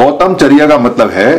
गौतम चर्या का मतलब है,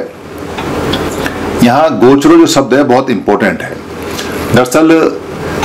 यहाँ गोचरो जो शब्द है बहुत इंपॉर्टेंट है। दरअसल,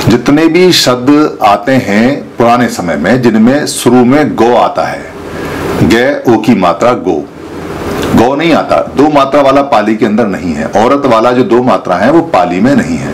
जितने भी शब्द आते हैं पुराने समय में, जिनमें शुरू में गौ आता है, गे, ओ की मात्रा गो। गौ नहीं आता, दो मात्रा वाला पाली के अंदर नहीं है, औरत वाला जो दो मात्रा है, वो पाली में नहीं है।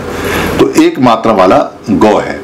तो एक मात्रा वाला गौ है।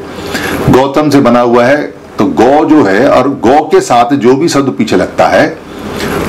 गौतम से बना हुआ है तो गौ जो है, और गौ के साथ जो भी शब्द पीछे लगता है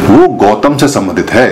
वो गौतम से संबंधित है।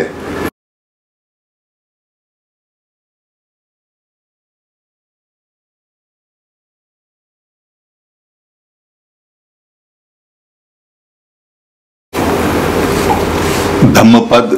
धम्मपद,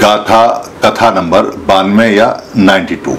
गाथा, कथा नंबर बानवे या 92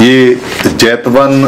ये जैतवन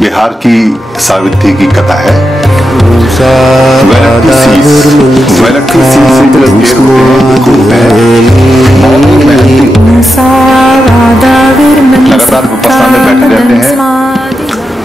बिहार की सावित्री की कथा है।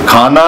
खाना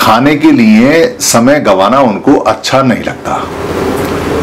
खाने के लिए समय गवाना उनको अच्छा नहीं लगता।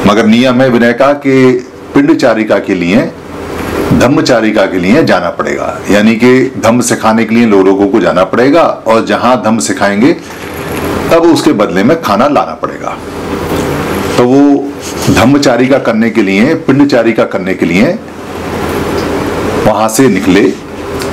मगर नियम है विनय का कि पिंडचारिका के लिए, धम्मचारिका के लिए जाना पड़ेगा। यानी कि धम्म सिखाने के लिए लोगों को जाना पड़ेगा और जहाँ धम्म सिखाएँगे तब उसके बदले में खाना लाना पड़ेगा। तो वो धम्मचारिका करने के लिए पिंडचारिका करने के लिए वहाँ से निकले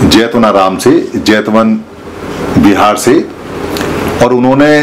जैतवनाराम से, जैतवन बिहार से, और उन्होंने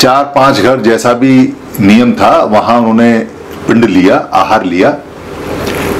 चार पाँच घर जैसा भी नियम था, वहाँ उन्होंने पिंड लिया, आहार लिया।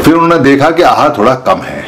फिर उन्होंने देखा कि आहार थोड़ा कम है।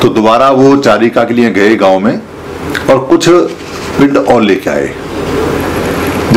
तो दोबारा वो चारिका के लिए गए गाँव में और कुछ पिंड और लेके आए।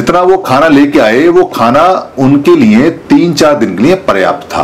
जितना वो खाना लेके आए, वो खाना उनके लिए तीन चार दिन के लिए पर्याप्त था।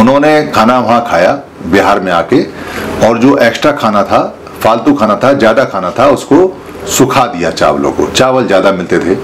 उन्होंने खाना वहाँ खाया, बिहार में आके, और जो एक्स्ट्रा खाना था, फालतू खाना था, ज़्यादा खाना था, उसको सुखा दिया चावलों को। चावल ज़्यादा मिलते थे,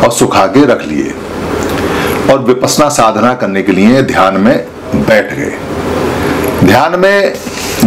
और सुखा के रख लिए। और विपसना साधना करने के लिए ध्यान में बैठ गए। ध्यान में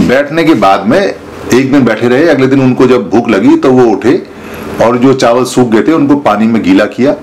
बैठने के बाद में एक दिन बैठे रहे, अगले दिन उनको जब भूख लगी तो वो उठे और जो चावल सूख गए थे, उनको पानी में गीला किया,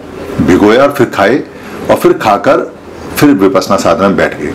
भिगोया और फिर खाए, और फिर खाकर फिर विपसना साधना में बैठ गए।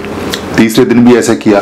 तीसरे दिन भी ऐसा किया।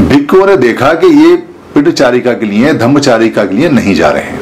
भिक्खुओं ने देखा कि ये पिटचारिका के लिए, धम्मचारिका के लिए नहीं जा रहे हैं।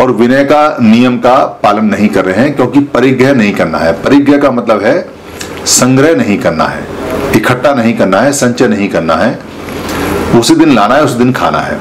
और विनय का नियम का पालन नहीं कर रहे हैं, क्योंकि परिग्रह नहीं करना है। परिग्रह का मतलब है संग्रह नहीं करना है, इकट्ठा नहीं करना है, संचय नहीं करना है। उसी दिन लाना है, उस दिन खाना है।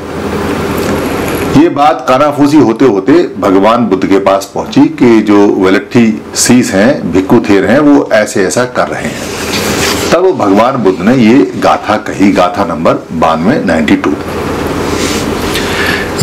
ये बात कानाफूसी होते होते भगवान बुद्ध के पास पहुँची कि जो वेलट्ठी सीस हैं, भिक्खु थेर हैं, वो ऐसे ऐसा कर रहे हैं। तब भगवान बुद्ध ने ये गाथा कही, गाथा नंबर बानवे नाइन्टी टू।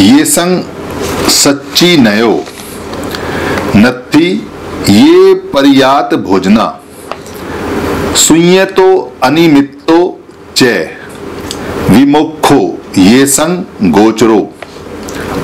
ये संग सच्ची नयो नत्थी ये परियात भोजना सुय तो अनिमित्तो च विमुखो ये संग गोचरो।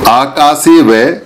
आकाशे व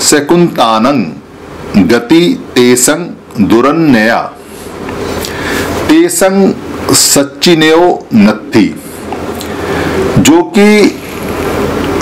शकुंतानंग गति तेसंग दुरन्नया। तेसंग सच्चिनयो नत्थी। जो कि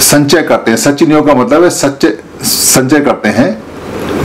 संचय करते हैं। सचिनियों का मतलब है सच्चे, संचय करते हैं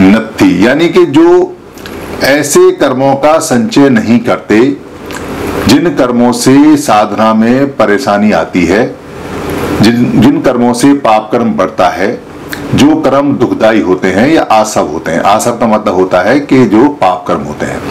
नत्थी। यानी कि जो ऐसे कर्मों का संचय नहीं करते, जिन कर्मों से साधना में परेशानी आती है जिन जिन कर्मों से पाप कर्म बढ़ता है, जो कर्म दुखदाई होते हैं या आसव होते हैं। आसव का मतलब होता है कि जो पाप कर्म होते हैं।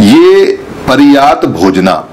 ये परियात भोजना,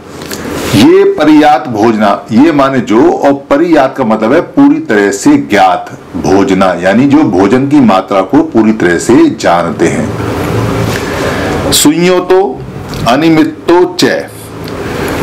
ये परियात भोजना, ये माने जो, और परियात का मतलब है पूरी तरह से ज्ञात भोजना, यानी जो भोजन की मात्रा को पूरी तरह से जानते हैं। सुइयो तो अनिमित्तो च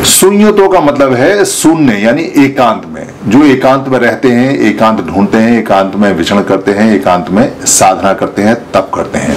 शून्यतो का मतलब है शून्य यानी एकांत में। जो एकांत में रहते हैं, एकांत ढूंढते हैं, एकांत में विचरण करते हैं, एकांत में साधना करते हैं, तप करते हैं।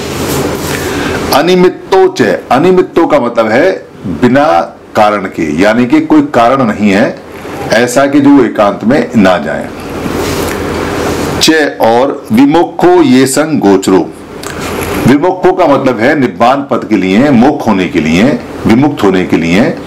अनिमित्तो च, अनिमित्तो का मतलब है बिना कारण के, यानी कि कोई कारण नहीं है, ऐसा कि जो एकांत में ना जाए। च और विमुखो ये संग गोचरो। विमुखो का मतलब है निब्बान पद के लिए, मुख होने के लिए, विमुक्त होने के लिए,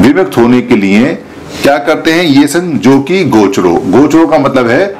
विमुक्त होने के लिए क्या करते हैं ये संग जो कि गोचरो। गोचरो का मतलब है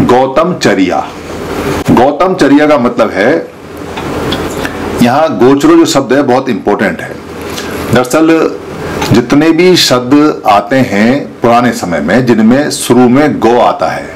गौतम चरिया। गौतम चरिया का मतलब है, यहाँ गोचरो जो शब्द है बहुत इंपॉर्टेंट है। दरअसल, जितने भी शब्द आते हैं पुराने समय में, जिनमें शुरू में गौ आता है,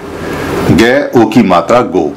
गे, ओ की मात्रा, गो।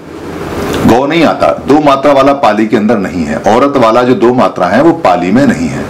गौ नहीं आता। दो मात्रा वाला पाली के अंदर नहीं है। औरत वाला जो दो मात्रा है, वो पाली में नहीं है।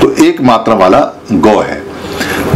तो एक मात्रा वाला गौ है।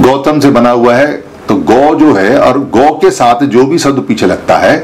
गौतम से बना हुआ है तो गौ जो है और गौ के साथ जो भी शब्द पीछे लगता है,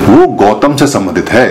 वो गौतम से संबंधित है।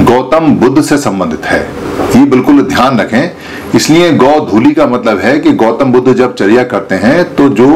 गौतम बुद्ध से संबंधित है। ये बिल्कुल ध्यान रखें। इसलिए गौ धूली का मतलब है कि गौतम बुद्ध जब चर्या करते हैं तो जो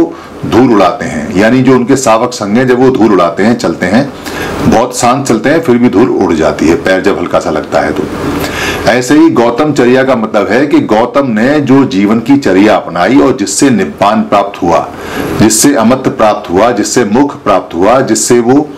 धूल उड़ाते हैं, यानी जो उनके सावक संग जब वो धूल उड़ाते हैं, चलते हैं, बहुत शांत चलते हैं, फिर भी धूल उड़ जाती है, पैर जब हल्का सा लगता है तो। ऐसे ही गौतम चर्या का मतलब है कि गौतम ने जो जीवन की चर्या अपनाई और जिससे निपान प्राप्त हुआ, जिससे अमृत प्राप्त हुआ, जिससे मुख प्राप्त हुआ, जिससे वो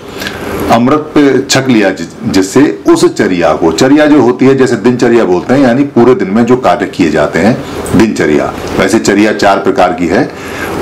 अमृत पे छक लिया जिससे उस चर्या को, चर्या जो होती है, जैसे दिनचर्या बोलते हैं, यानी पूरे दिन में जो कार्य किए जाते हैं, दिनचर्या। वैसे चर्या चार प्रकार की है,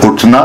उठना,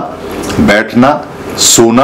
बैठना, सोना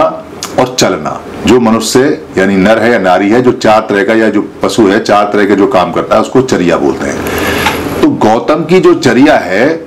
और चलना। जो मनुष्य, यानी नर है या नारी है, जो चार तरह का या जो पशु है, चार तरह के जो काम करता है, उसको चरिया बोलते हैं। तो गौतम की जो चरिया है,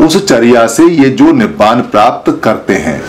उस चरिया से ये जो निब्बान प्राप्त करते हैं,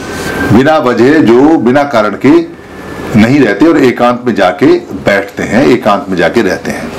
बिना वजह, जो बिना कारण के नहीं रहते और एकांत में जाके बैठते हैं, एकांत में जाके रहते हैं।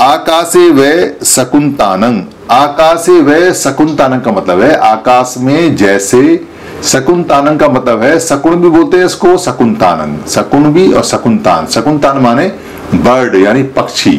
आकाशे व शकुंतानंग। आकाशे व शकुंतानंग का मतलब है, आकाश में जैसे शकुंतानंग का मतलब है, शकुन भी बोलते हैं इसको शकुंतानंग शकुन भी और शकुंतान। शकुंतान माने बर्ड, यानी पक्षी।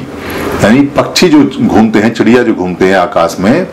यानी पक्षी जो घूमते हैं, चिड़िया जो घूमते हैं आकाश में,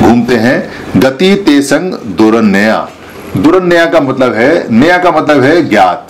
घूमते हैं, गति तेसंग दुरन्या दुरन्या का मतलब है, नया का मतलब है ज्ञात।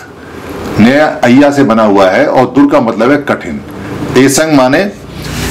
नया अय्या से बना हुआ है और दुर का मतलब है कठिन। तेसंग माने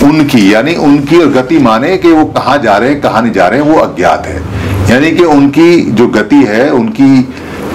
उनकी यानी उनकी और गति माने कि वो कहा जा रहे हैं कहा नहीं जा रहे हैं वो अज्ञात है। यानी कि उनकी जो गति है उनकी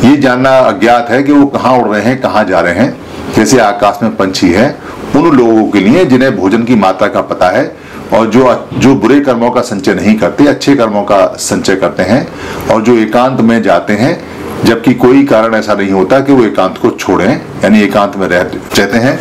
ये जानना अज्ञात है कि वो कहाँ उड़ रहे हैं कहाँ जा रहे हैं। जैसे आकाश में पंछी है उन लोगों के लिए जिन्हें भोजन की मात्रा का पता है और जो जो बुरे कर्मों का संचय नहीं करते अच्छे कर्मों का संचय करते हैं और जो एकांत में जाते हैं जबकि कोई कारण ऐसा नहीं होता कि वो एकांत को छोड़ें यानी एकांत में रह, रहते हैं।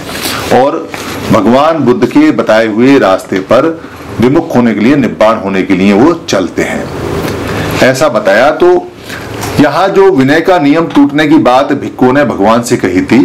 और भगवान बुद्ध के बताए हुए रास्ते पर विमुख होने के लिए, निब्बाण होने के लिए वो चलते हैं। ऐसा बताया तो यहाँ जो विनय का नियम टूटने की बात भिक्को ने भगवान से कही थी,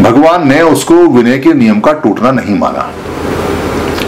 भगवान ने उसको विनय के नियम का टूटना नहीं माना।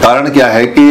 कारण क्या है कि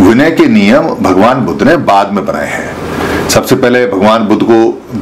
विनय के नियम भगवान बुद्ध ने बाद में बनाए हैं। सबसे पहले भगवान बुद्ध को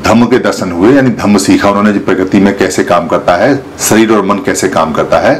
धम्म के दर्शन हुए, यानी धम्म सीखा उन्होंने प्रकृति में कैसे काम करता है, शरीर और मन कैसे काम करता है।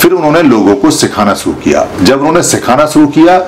फिर उन्होंने लोगों को सिखाना शुरू किया। जब उन्होंने सिखाना शुरू किया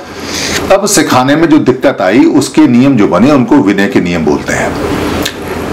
तब सिखाने में जो दिक्कत आई, उसके नियम जो बने, उनको विनय के नियम बोलते हैं।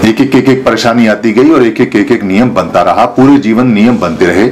एक एक एक एक परेशानी आती गई और एक एक एक एक नियम बनता रहा। पूरे जीवन नियम बनते रहे।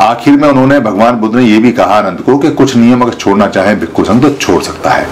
आखिर में उन्होंने, भगवान बुद्ध ने यह भी कहा आनंद को कि कुछ नियम अगर छोड़ना चाहे भिक्खु संघ तो छोड़ सकता है।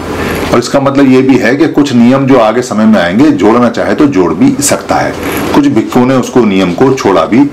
और इसका मतलब ये भी है कि कुछ नियम जो आगे समय में आएँगे, जोड़ना चाहे तो जोड़ भी सकता है। कुछ भिक्खुओं ने उसको नियम को छोड़ा भी,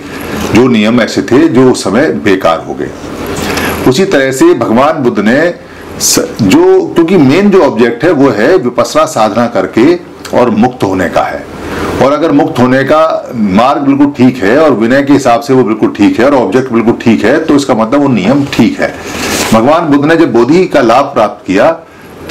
जो नियम ऐसे थे जो उस समय बेकार हो गए। उसी तरह से भगवान बुद्ध ने जो, क्योंकि मेन जो ऑब्जेक्ट है वो है विपसना साधना करके और मुक्त होने का है। और अगर मुक्त होने का मार्ग बिल्कुल ठीक है और विनय के हिसाब से वो बिल्कुल ठीक है और ऑब्जेक्ट बिल्कुल ठीक है तो इसका मतलब वो नियम ठीक है। भगवान बुद्ध ने जब बोधि का लाभ प्राप्त किया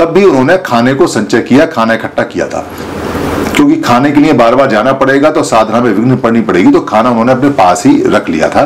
तब भी उन्होंने खाने को संचय किया, खाना इकट्ठा किया था। क्योंकि खाने के लिए बार बार जाना पड़ेगा तो साधना में विघ्न पड़नी पड़ेगी तो खाना उन्होंने अपने पास ही रख लिया था।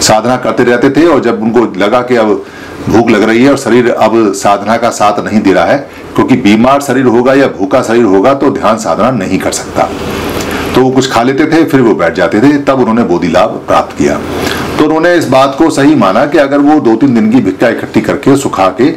साधना करते रहते थे और जब उनको लगा कि अब भूख लग रही है और शरीर अब साधना का साथ नहीं दे रहा है, क्योंकि बीमार शरीर होगा या भूखा शरीर होगा तो ध्यान साधना नहीं कर सकता। तो वो कुछ खा लेते थे, फिर वो बैठ जाते थे, तब उन्होंने बोधि लाभ प्राप्त किया। तो उन्होंने इस बात को सही माना कि अगर वो दो तीन दिन की भिक्का इकट्ठी करके सुखा के,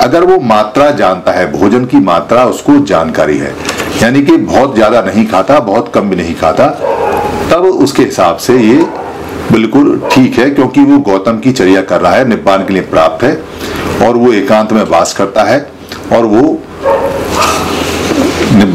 अगर वो मात्रा जानता है, भोजन की मात्रा, उसको जानकारी है, यानी कि बहुत ज़्यादा नहीं खाता, बहुत कम भी नहीं खाता, तब उसके हिसाब से ये बिल्कुल ठीक है, क्योंकि वो गौतम की चर्या कर रहा है, निब्बान के लिए प्राप्त है, और वो एकांत में वास करता है, और वो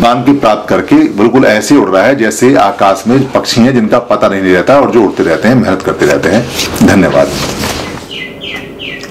निब्बान की प्राप्त करके बिल्कुल ऐसे उड़ रहा है जैसे आकाश में पक्षी हैं जिनका पता नहीं रहता और जो उड़ते रहते हैं, मेहनत करते रहते हैं। धन्यवाद।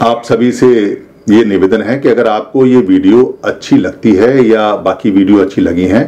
आप सभी से ये निवेदन है कि अगर आपको ये वीडियो अच्छी लगती है या बाकी वीडियो अच्छी लगी हैं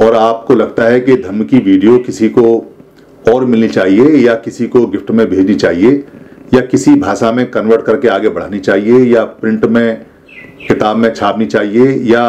और आपको लगता है कि धर्म की वीडियो किसी को और मिलनी चाहिए या किसी को गिफ्ट में भेजनी चाहिए या किसी भाषा में कन्वर्ट करके आगे बढ़ानी चाहिए या प्रिंट में, किताब में छापनी चाहिए या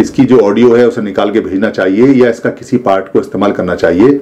इसकी जो ऑडियो है उसे निकाल के भेजना चाहिए या इसका किसी पार्ट को इस्तेमाल करना चाहिए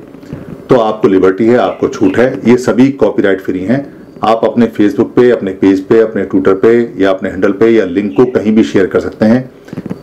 तो आपको लिबर्टी है, आपको छूट है। ये सभी कॉपीराइट फ्री हैं। आप अपने फेसबुक पे, अपने पेज पे, अपने ट्विटर पे या अपने हैंडल पे या लिंक को कहीं भी शेयर कर सकते हैं,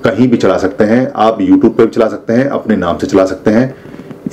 कहीं भी चला सकते हैं। आप यूट्यूब पे भी चला सकते हैं, अपने नाम से चला सकते हैं।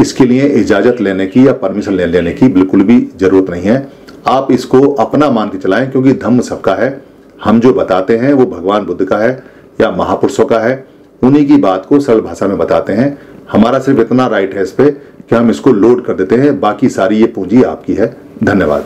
इसके लिए इजाज़त लेने की या परमिशन लेने की बिल्कुल भी ज़रूरत नहीं है। आप इसको अपना मान के चलाएँ, क्योंकि धम्म सबका है। हम जो बताते हैं वो भगवान बुद्ध का है या महापुरुषों का है। उन्हीं की बात को सरल भाषा में बताते हैं। हमारा सिर्फ़ इतना राइट है इस पे कि हम इसको लोड कर देते हैं। बाकी सारी ये पूंजी आपकी है। धन्यवाद।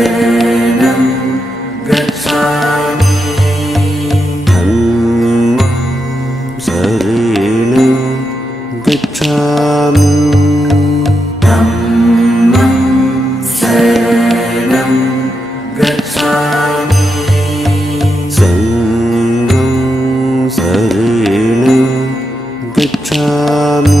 गच्छामि।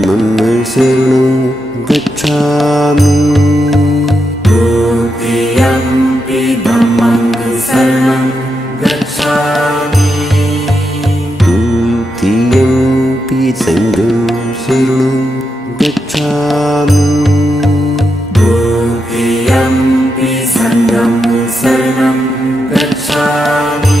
गच्छामि।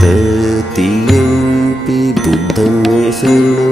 गच्छा तीतुं मैसृणु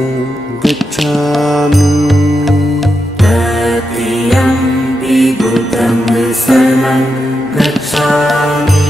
गुच्छामि। ते गुद्धं मेनु गच्छामि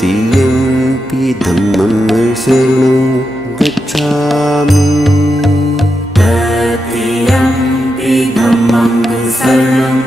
तीय गच्छामि। मङ्गच्छामि धम्मं गमनु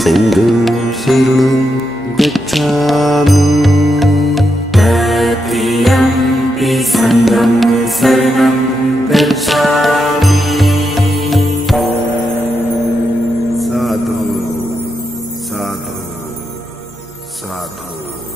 सङ्गं शरणं गच्छामि तदीयम्पि सङ्गं शरणं गच्छामि साधु साधु साधु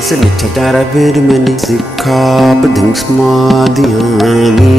దేశ నిచ్చటార వేరుమని సిక్ఖాపదిం స్మాదియామి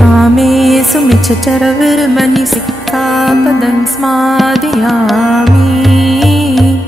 కామేసు మిచ్చటర విరుమని సిక్ఖాపదం స్మాదియామి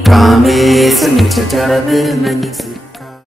కామేసు మిచ్చటర విరుమని